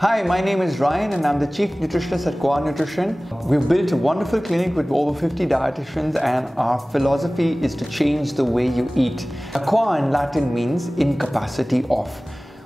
Hi, my name is Ryan and I'm the Chief Nutritionist at Qua Nutrition. We've built a wonderful clinic with over 50 dietitians and our philosophy is to change the way you eat. Qua in Latin means incapacity of.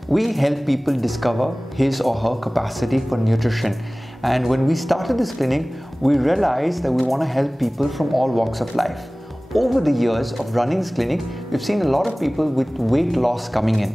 We help people discover his or her capacity for nutrition. And when we started this clinic, we realized that we want to help people from all walks of life. Over the years of running this clinic, we've seen a lot of people with weight loss coming in.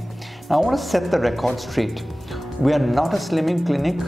Now, I want to set the record straight. We are not a slimming clinic.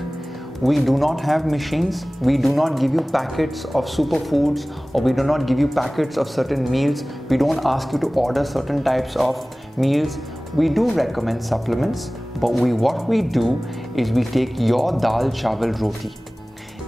We do not have machines. We do not give you packets of superfoods or we do not give you packets of certain meals. We don't ask you to order certain types of meals. We do recommend supplements, but we what we do is we take your dal chawal roti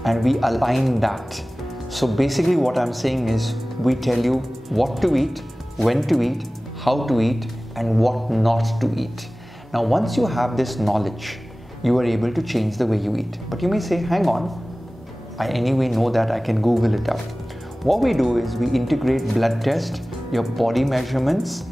and we align that. So basically what I'm saying is we tell you what to eat, when to eat, how to eat and what not to eat. Now once you have this knowledge, you are able to change the way you eat. But you may say, hang on, I anyway know that I can Google it up. What we do is we integrate blood test, your body measurements,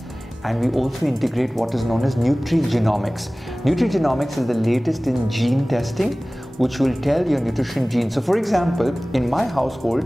and we also integrate what is known as nutrigenomics. Nutrigenomics is the latest in gene testing, which will tell your nutrition genes. So for example, in my household,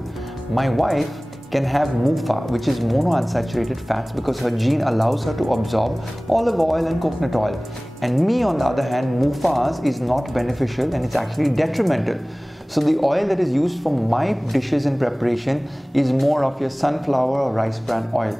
my wife can have MUFA, which is monounsaturated fats because her gene allows her to absorb olive oil and coconut oil. And me, on the other hand, MUFAS is not beneficial and it's actually detrimental. So the oil that is used for my dishes and preparation is more of your sunflower or rice bran oil.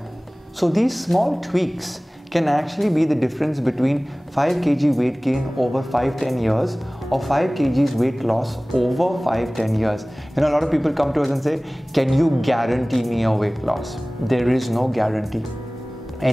So these small tweaks can actually be the difference between 5 kg weight gain over 5 10 years or 5 kgs weight loss over 5 10 years. You know a lot of people come to us and say can you guarantee me a weight loss? There is no guarantee.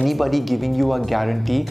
Anybody giving you a guarantee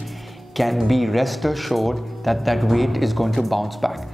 can be rest assured that that weight is going to bounce back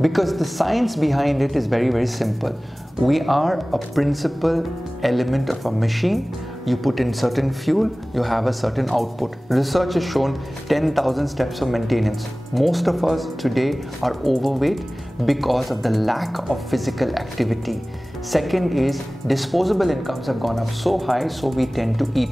because the science behind it is very very simple we are a principal element of a machine you put in certain fuel, you have a certain output. Research has shown 10,000 steps of maintenance. Most of us today are overweight because of the lack of physical activity. Second is disposable incomes have gone up so high, so we tend to eat.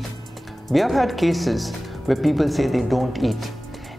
We have had cases where people say they don't eat.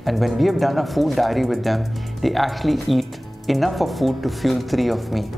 And when we have done a food diary with them, they actually eat enough of food to fuel three of me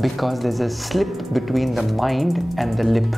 because there's a slip between the mind and the lip.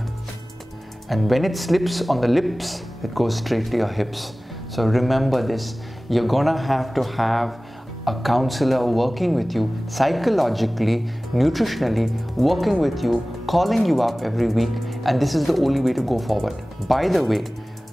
And when it slips on the lips it goes straight to your hips. So remember this you're gonna have to have a counselor working with you psychologically nutritionally working with you calling you up every week. And this is the only way to go forward. By the way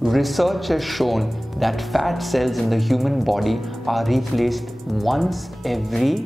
research has shown that fat cells in the human body are replaced once every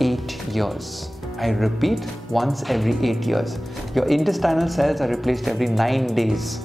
8 years I repeat, once every 8 years. Your intestinal cells are replaced every 9 days.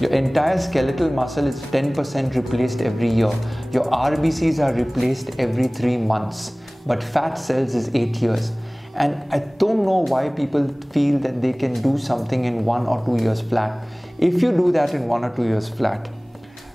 Your entire skeletal muscle is 10% replaced every year. Your RBCs are replaced every 3 months. But fat cells is 8 years. And I don't know why people feel that they can do something in 1 or 2 years flat. If you do that in 1 or 2 years flat,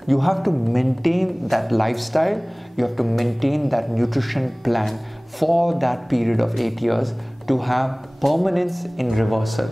you have to maintain that lifestyle, you have to maintain that nutrition plan for that period of 8 years to have permanence in reversal.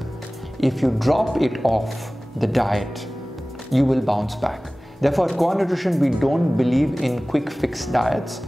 If you drop it off the diet, you will bounce back. Therefore, at Qua Nutrition, we don't believe in quick fix diets.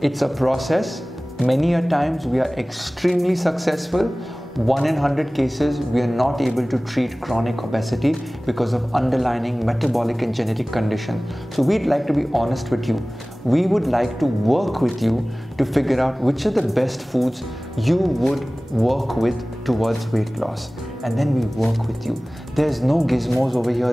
It's a process. Many a times we are extremely successful. One in 100 cases, we are not able to treat chronic obesity because of underlying metabolic and genetic condition. So we'd like to be honest with you. We would like to work with you to figure out which are the best foods you would work with towards weight loss. And then we work with you. There's no gizmos over here.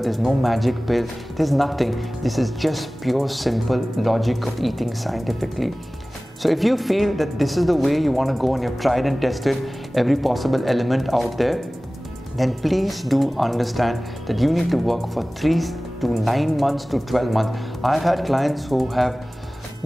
There's no magic pill. There's nothing. This is just pure simple logic of eating scientifically so if you feel that this is the way you want to go and you've tried and tested every possible element out there then please do understand that you need to work for 3 to 9 months to 12 months i've had clients who have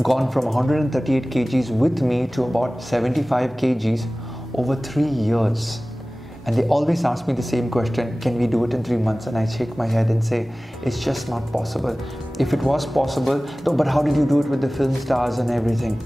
gone from 138 kgs with me to about 75 kgs over three years. And they always ask me the same question can we do it in three months? And I shake my head and say, it's just not possible. If it was possible, though, but how did you do it with the film stars and everything?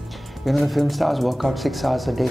You know, the film stars work out six hours a day.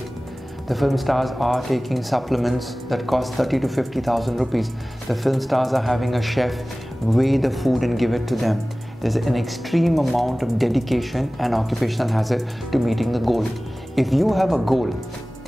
The film stars are taking supplements that cost 30 to 50,000 rupees. The film stars are having a chef weigh the food and give it to them there's an extreme amount of dedication and occupational hazard to meeting the goal. If you have a goal,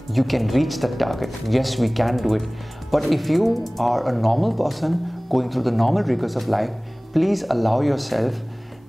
you can reach that target. Yes, we can do it. But if you are a normal person going through the normal rigors of life, please allow yourself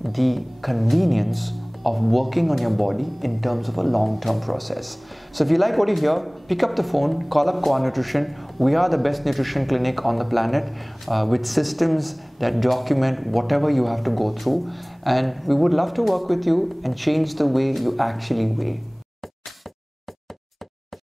the convenience of working on your body in terms of a long-term process. So if you like what you hear, pick up the phone, call up Qua Nutrition. We are the best nutrition clinic on the planet uh, with systems that document whatever you have to go through. And we would love to work with you and change the way you actually weigh.